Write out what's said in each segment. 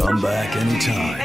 Come back anytime.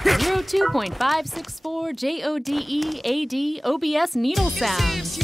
02.564 J O D E A D OBS needle sound.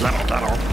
Level, level.